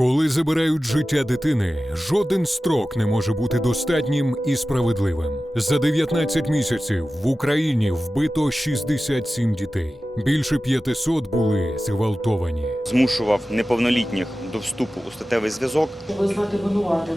Коли забирають життя дитини, жоден строк не може бути достатнім і справедливим. За 19 місяців в Україні вбито 67 дітей. Більше 500 були зґвалтовані. змушував неповнолітніх до вступу у статевий зв'язок, визнати винуватим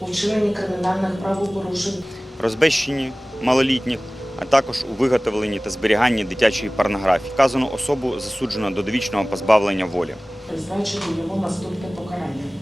у вчиненні кримінальних правопорушень розбещенні малолітніх, а також у виготовленні та зберіганні дитячої порнографії. Вказану особу засуджено до довічного позбавлення волі. призначити йому наступне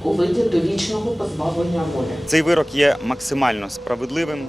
у виді довічного позбавлення волі. Цей вирок є максимально справедливим,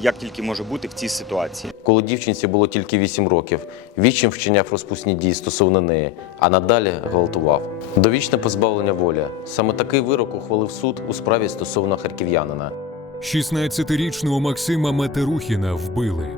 як тільки може бути в цій ситуації. Коли дівчинці було тільки 8 років, відчим вчиняв розпусні дії стосовно неї, а надалі гвалтував. Довічне позбавлення волі. Саме такий вирок ухвалив суд у справі стосовно харків'янина. 16-річного Максима Матерухіна вбили.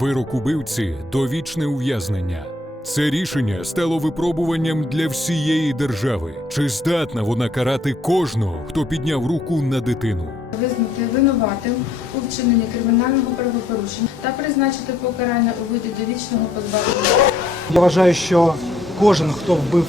Вирок убивці довічне ув'язнення. Це рішення стало випробуванням для всієї держави. Чи здатна вона карати кожного, хто підняв руку на дитину? визнати винуватим у вчиненні кримінального правопорушення та призначити покарання у виді довічного позбавлення. Я вважаю, що кожен, хто вбив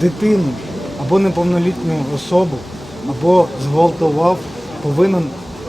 дитину або неповнолітню особу, або зґвалтував, повинен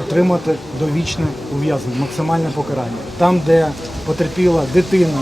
отримати довічне ув'язнення, максимальне покарання. Там, де потерпіла дитина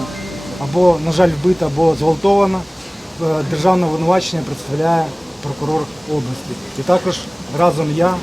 або, на жаль, вбита, або зґвалтована, е, державне винувачення представляє прокурор області. І також разом я,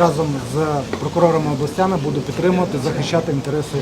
разом з прокурорами областями буду підтримувати, захищати інтереси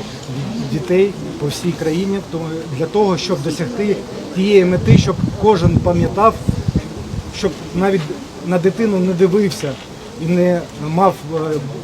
дітей по всій країні, для того, щоб досягти тієї мети, щоб кожен пам'ятав, щоб навіть на дитину не дивився і не мав е,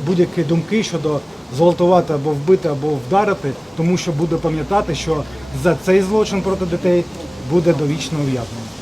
будь-які думки щодо зґвалтувати або вбити, або вдарити, тому що буде пам'ятати, що за цей злочин проти дітей буде довічне ув'язнення.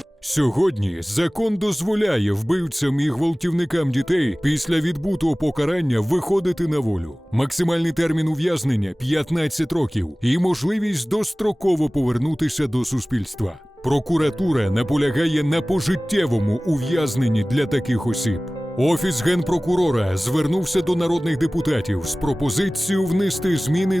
Сьогодні закон дозволяє вбивцям і гвалтівникам дітей після відбутого покарання виходити на волю. Максимальний термін ув'язнення 15 років і можливість достроково повернутися до суспільства. Прокуратура наполягає на пожиттєвому ув'язненні для таких осіб. Офіс генпрокурора звернувся до народних депутатів з пропозицією внести зміни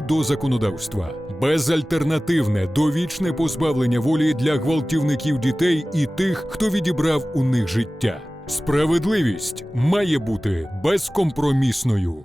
до законодавства. Безальтернативне довічне позбавлення волі для гвалтівників дітей і тих, хто відібрав у них життя. Справедливість має бути безкомпромісною.